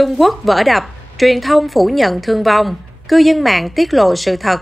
Trung Quốc vỡ đập, truyền thông phủ nhận thương vong, cư dân mạng tiết lộ sự thật.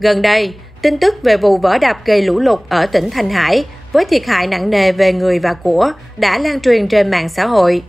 Gần đây, tin tức về vụ vỡ đập gây lũ lụt ở tỉnh Thanh Hải với thiệt hại nặng nề về người và của đã lan truyền trên mạng xã hội.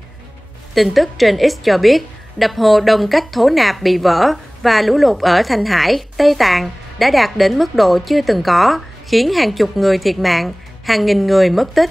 Tin tức trên X cho biết, đập hồ Đông Cách Thố Nạp bị vỡ và lũ lụt ở Thanh Hải, Tây Tạng đã đạt đến mức độ chưa từng có, khiến hàng chục người thiệt mạng, hàng nghìn người mất tích.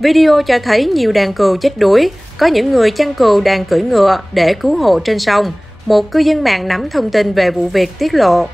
Video cho thấy nhiều đàn cừu chết đuối, có những người chăn cừu đang cưỡi ngựa để cứu hộ trên sông. Một cư dân mạng nắm thông tin về vụ việc tiết lộ.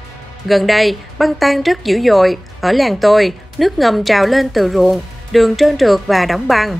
Gần đây, băng tan rất dữ dội. Ở làng tôi, nước ngầm trào lên từ ruộng, đường trơn trượt và đóng băng.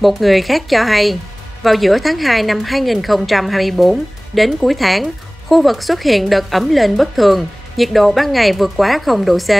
Một người khác cho hay, vào giữa tháng 2 năm 2024 đến cuối tháng, khu vực xuất hiện đợt ấm lên bất thường, nhiệt độ ban ngày vượt quá 0 độ C,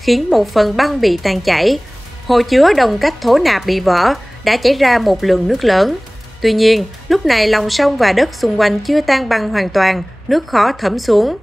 khiến một phần băng bị tan chảy. Hồ chứa đồng cách thố nạp bị vỡ, đã chảy ra một lượng nước lớn. Tuy nhiên, lúc này lòng sông và đất xung quanh chưa tan băng hoàn toàn, nước khó thấm xuống.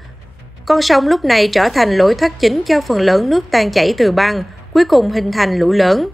Con sông lúc này trở thành lối thoát chính cho phần lớn nước tan chảy từ băng, cuối cùng hình thành lũ lớn.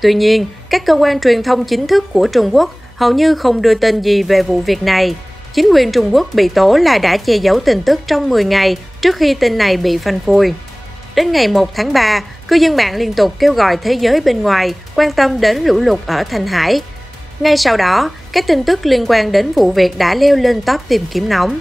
Tuy nhiên, các cơ quan truyền thông chính thức của Trung Quốc hầu như không đưa tin gì về vụ việc này. Chính quyền Trung Quốc bị tố là đã che giấu tin tức trong 10 ngày trước khi tin này bị phanh phui. Đến ngày 1 tháng 3, cư dân mạng liên tục kêu gọi thế giới bên ngoài quan tâm đến lũ lụt ở Thanh Hải. Ngay sau đó, các tin tức liên quan đến vụ việc đã leo lên top tìm kiếm nóng.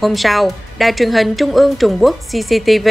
Hôm sau, đài truyền hình Trung ương Trung Quốc CCTV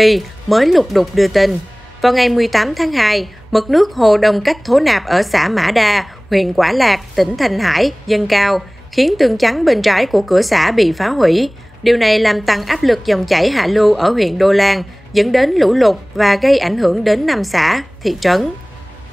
mới lục đục đưa tin. Vào ngày 18 tháng 2, mực nước hồ Đông Cách Thố Nạp ở xã Mã Đa, huyện Quả Lạc, tỉnh Thanh Hải dâng cao, khiến tường chắn bên trái của cửa xã bị phá hủy. Điều này làm tăng áp lực dòng chảy hạ lưu ở huyện Đô Lan, dẫn đến lũ lụt và gây ảnh hưởng đến năm xã, thị trấn.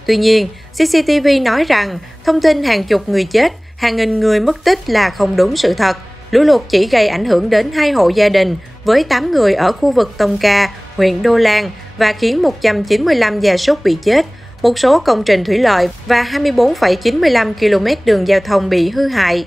Tuy nhiên, CCTV nói rằng thông tin hàng chục người chết, hàng nghìn người mất tích là không đúng sự thật. Lũ lụt chỉ gây ảnh hưởng đến hai hộ gia đình với 8 người ở khu vực Tông Ca, huyện Đô Lan và khiến 195 gia súc bị chết, một số công trình thủy lợi và 24,95 km đường giao thông bị hư hại.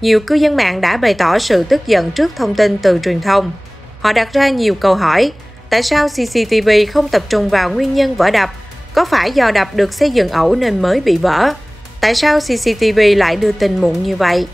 Nhiều cư dân mạng đã bày tỏ sự tức giận trước thông tin từ truyền thông. Họ đặt ra nhiều câu hỏi. Tại sao CCTV không tập trung vào nguyên nhân vỡ đập? Có phải do đập được xây dựng ẩu nên mới bị vỡ? Tại sao CCTV lại đưa tin muộn như vậy?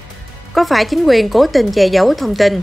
Có phải chính quyền cố tình che giấu thông tin?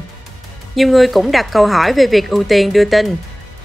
Nhiều người cũng đặt câu hỏi về việc ưu tiên đưa tin.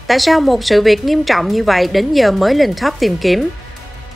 Tại sao một sự việc nghiêm trọng như vậy đến giờ mới lên top tìm kiếm?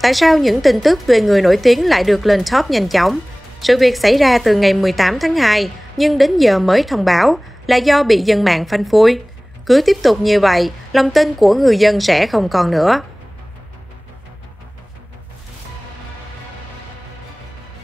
Tại sao những tin tức về người nổi tiếng lại được lên top nhanh chóng? Sự việc xảy ra từ ngày 18 tháng 2 nhưng đến giờ mới thông báo là do bị dân mạng phanh phui. Cứ tiếp tục như vậy, lòng tin của người dân sẽ không còn nữa.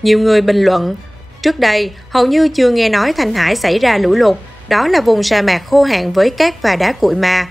Nhiều người bình luận, trước đây hầu như chưa nghe nói Thanh Hải xảy ra lũ lụt, đó là vùng sa mạc khô hạn với cát và đá cuội mà.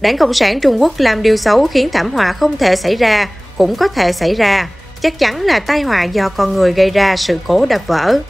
Đảng Cộng sản Trung Quốc làm điều xấu khiến thảm họa không thể xảy ra, cũng có thể xảy ra. Chắc chắn là tai họa do con người gây ra sự cố đập vỡ.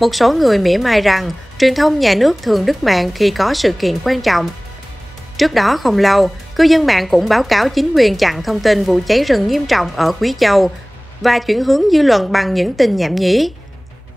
Một số người mỉa mai rằng truyền thông nhà nước thường đứt mạng khi có sự kiện quan trọng. Trước đó không lâu, cư dân mạng cũng báo cáo chính quyền chặn thông tin vụ cháy rừng nghiêm trọng ở Quý Châu và chuyển hướng dư luận bằng những tin nhảm nhí.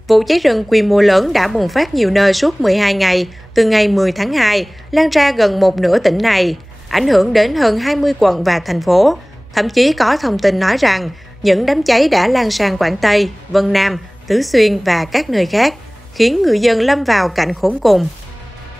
Vụ cháy rừng quy mô lớn đã bùng phát nhiều nơi suốt 12 ngày, từ ngày 10 tháng 2, lan ra gần một nửa tỉnh này, ảnh hưởng đến hơn 20 quận và thành phố. Thậm chí có thông tin nói rằng những đám cháy đã lan sang Quảng Tây, Vân Nam, Tứ Xuyên và các nơi khác, khiến người dân lâm vào cảnh khốn cùng.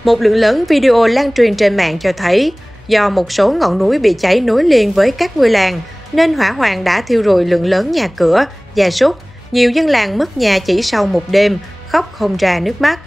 Một lượng lớn video lan truyền trên mạng cho thấy, do một số ngọn núi bị cháy nối liền với các ngôi làng, nên hỏa hoạn đã thiêu rụi lượng lớn nhà cửa, gia súc. Nhiều dân làng mất nhà chỉ sau một đêm, khóc không ra nước mắt.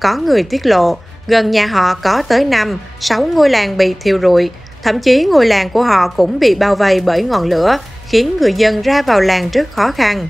Có người tiết lộ, gần nhà họ có tới 5, 6 ngôi làng bị thiêu rụi, thậm chí ngôi làng của họ cũng bị bao vây bởi ngọn lửa, khiến người dân ra vào làng rất khó khăn.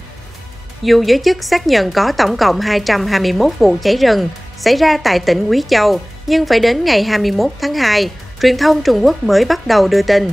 Dù giới chức xác nhận có tổng cộng 221 vụ cháy rừng xảy ra tại tỉnh Quý Châu, nhưng phải đến ngày 21 tháng 2, truyền thông Trung Quốc mới bắt đầu đưa tin.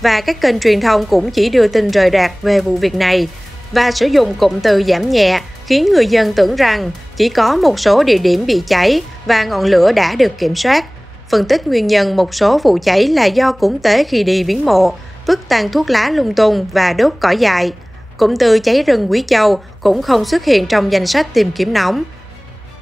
Và các kênh truyền thông cũng chỉ đưa tin rời rạc về vụ việc này và sử dụng cụm từ giảm nhẹ khiến người dân tưởng rằng chỉ có một số địa điểm bị cháy và ngọn lửa đã được kiểm soát. Phân tích nguyên nhân một số vụ cháy là do cúng tế khi đi viếng mộ, vứt tàn thuốc lá lung tung và đốt cỏ dại. Cụm từ cháy rừng Quý Châu cũng không xuất hiện trong danh sách tìm kiếm nóng.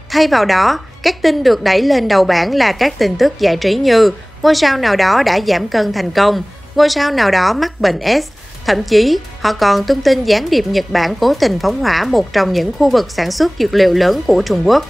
Thay vào đó, các tin được đẩy lên đầu bảng là các tin tức giải trí như ngôi sao nào đó đã giảm cân thành công, ngôi sao nào đó mắc bệnh S, Thậm chí, họ còn tung tin gián điệp Nhật Bản cố tình phóng hỏa một trong những khu vực sản xuất dược liệu lớn của Trung Quốc.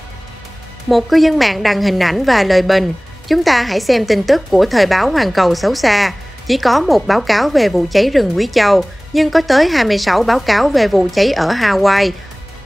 Một cư dân mạng đăng hình ảnh và lời bình, chúng ta hãy xem tin tức của thời báo Hoàn Cầu xấu xa. Chỉ có một báo cáo về vụ cháy rừng Quý Châu, nhưng có tới 26 báo cáo về vụ cháy ở Hawaii,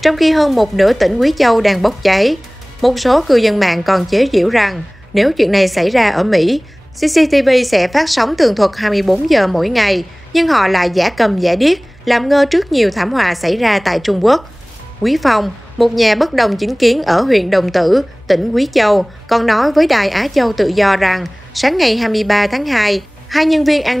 trong khi hơn một nửa tỉnh Quý Châu đang bốc cháy. Một số cư dân mạng còn chế giễu rằng nếu chuyện này xảy ra ở Mỹ, CCTV sẽ phát sóng tường thuật 24 giờ mỗi ngày, nhưng họ lại giả cầm giả điếc, làm ngơ trước nhiều thảm họa xảy ra tại Trung Quốc. Quý Phong, một nhà bất đồng chứng kiến ở huyện Đồng Tử, tỉnh Quý Châu, còn nói với Đài Á Châu Tự Do rằng sáng ngày 23 tháng 2, hai nhân viên an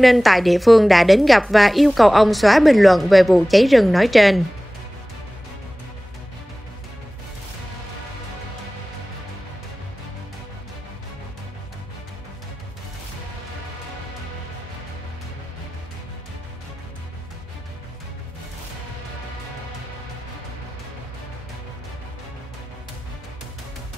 ninh tại địa phương đã đến gặp và yêu cầu ông xóa bình luận về vụ cháy rừng nói trên.